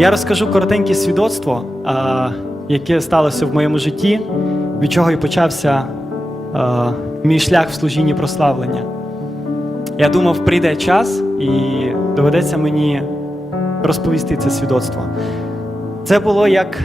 Я розкажу коротеньке свідоцтво, яке сталося в моєму житті, від чого і почався мій шлях в служінні прославлення. Я думав, прийде час і доведеться мені розповісти це свідоцтво. Це було як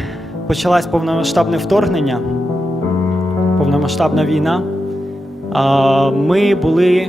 почалось повномасштабне вторгнення, повномасштабна війна. Ми були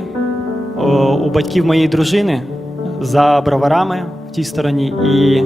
у батьків моєї дружини за броварами в тій стороні, і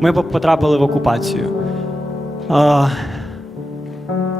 ми потрапили в окупацію. А,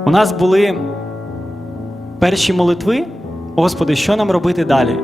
У нас були перші молитви. Господи, що нам робити далі?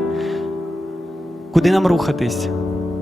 Куди нам рухатись?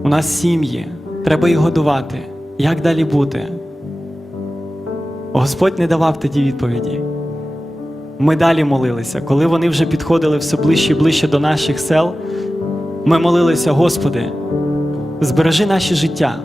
У нас сім'ї, треба їх годувати. Як далі бути? Господь не давав тоді відповіді. Ми далі молилися. Коли вони вже підходили все ближче і ближче до наших сел, ми молилися, Господи, збережи наше життя.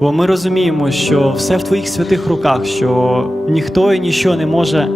Бо ми розуміємо, що все в Твоїх святих руках, що ніхто і ніщо не може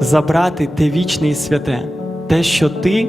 забрати те вічне і святе, те, що ти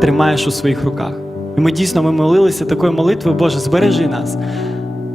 тримаєш у своїх руках. І ми дійсно ми молилися такою молитвою, Боже, збережи нас.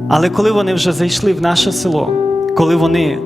Але коли вони вже зайшли в наше село, коли вони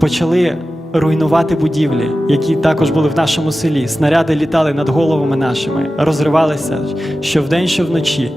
почали руйнувати будівлі, які також були в нашому селі, снаряди літали над головами нашими, розривалися що вдень, що вночі.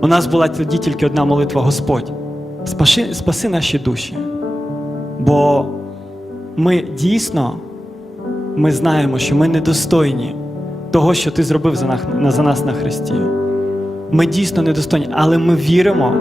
У нас була тоді тільки одна молитва: Господь, спаси, спаси наші душі. Бо ми дійсно ми знаємо, що ми недостойні того, що ти зробив за нас, за нас на Христі. Ми дійсно недостойні, але ми віримо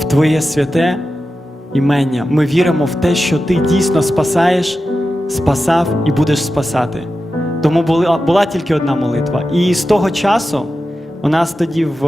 в Твоє святе імення. Ми віримо в те, що ти дійсно спасаєш, спасав і будеш спасати. Тому була, була тільки одна молитва. І з того часу у нас тоді в,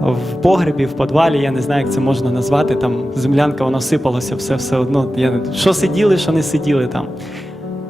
в погребі, в підвалі, я не знаю, як це можна назвати, там землянка, воно сипалося все все одно. Я, не- що сиділи, що не сиділи там.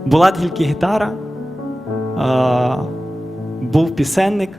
Була тільки гітара, а, був пісенник,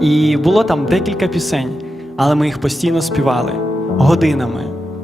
і було там декілька пісень, але ми їх постійно співали годинами,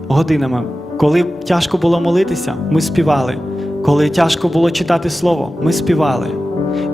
годинами. Коли тяжко було молитися, ми співали. Коли тяжко було читати слово, ми співали.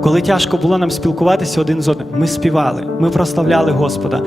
Коли тяжко було нам спілкуватися один з одним, ми співали, ми прославляли Господа.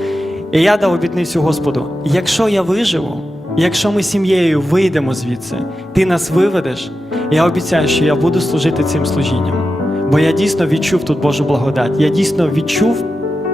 І я дав обітницю Господу: якщо я виживу, якщо ми сім'єю вийдемо звідси, ти нас виведеш, я обіцяю, що я буду служити цим служінням. Бо я дійсно відчув тут Божу благодать. Я дійсно відчув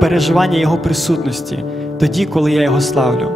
переживання Його присутності тоді, коли я його славлю.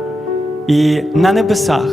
І на небесах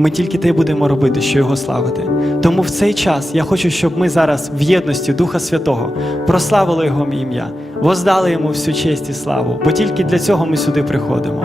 ми тільки те будемо робити, що його славити. Тому в цей час я хочу, щоб ми зараз в єдності Духа Святого прославили Його ім'я, воздали йому всю честь і славу, бо тільки для цього ми сюди приходимо.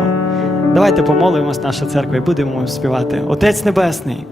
Давайте помолимось, наша церква, і будемо співати. Отець Небесний,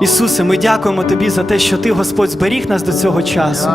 Ісусе, ми дякуємо Тобі за те, що Ти, Господь, зберіг нас до цього часу,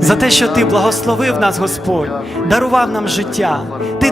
за те, що Ти благословив нас, Господь, дарував нам життя.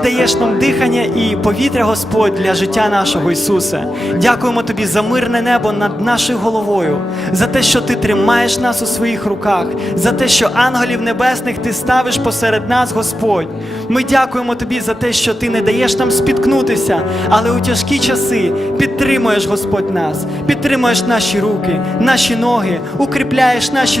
Даєш нам дихання і повітря, Господь, для життя нашого Ісусе. Дякуємо Тобі за мирне небо над нашою головою, за те, що Ти тримаєш нас у своїх руках, за те, що ангелів небесних Ти ставиш посеред нас, Господь. Ми дякуємо Тобі за те, що Ти не даєш нам спіткнутися, але у тяжкі часи підтримуєш, Господь, нас, підтримуєш наші руки, наші ноги, укріпляєш наші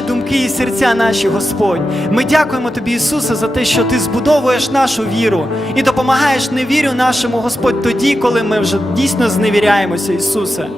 думки і серця наші, Господь. Ми дякуємо Тобі, Ісусе, за те, що Ти збудовуєш нашу віру і допомагаєш невірю нашому, Господь, тоді, коли ми вже дійсно зневіряємося, Ісусе.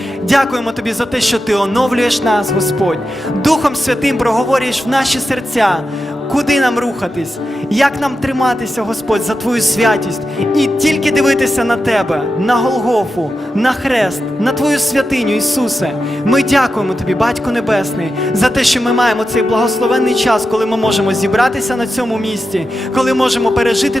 Дякуємо Тобі за те, що Ти оновлюєш нас, Господь. Духом Святим проговорюєш в наші серця. Куди нам рухатись? Як нам триматися, Господь, за Твою святість і тільки дивитися на Тебе, на Голгофу, на хрест, на Твою святиню, Ісусе. Ми дякуємо Тобі, Батько Небесний, за те, що ми маємо цей благословенний час, коли ми можемо зібратися на цьому місці, коли можемо пережити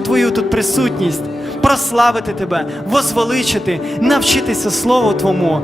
Твою тут присутність, прославити Тебе, возвеличити, навчитися Слову Твому,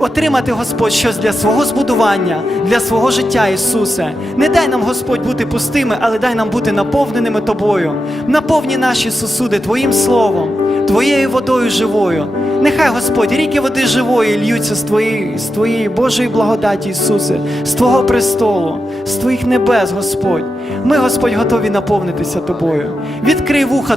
отримати, Господь, щось для свого збудування, для свого життя, Ісусе. Не дай нам, Господь, бути пустими, але дай нам бути наповненими Тобою. Наповні наші сосуди Твоїм Словом, Твоєю водою живою. Нехай, Господь, ріки води живої льються з Твоєї, з Твоєї Божої благодаті, Ісусе, з Твого престолу, з Твоїх небес, Господь. Ми, Господь, готові наповнитися Тобою. Відкрий вуха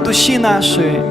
душі нашої,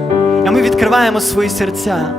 а ми відкриваємо свої серця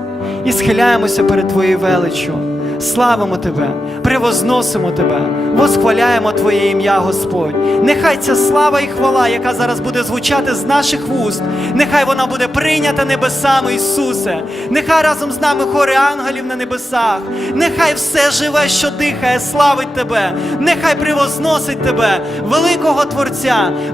і схиляємося перед Твоєю величчю. Славимо Тебе, превозносимо Тебе, восхваляємо Твоє ім'я, Господь. Нехай ця слава і хвала, яка зараз буде звучати з наших вуст, нехай вона буде прийнята небесами, Ісусе. Нехай разом з нами хори ангелів на небесах. Нехай все живе, що дихає, славить Тебе. Нехай превозносить Тебе, великого Творця,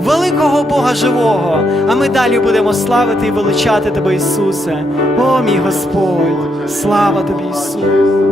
великого Бога живого. А ми далі будемо славити і величати Тебе, Ісусе. О, мій Господь, слава Тобі, Ісус.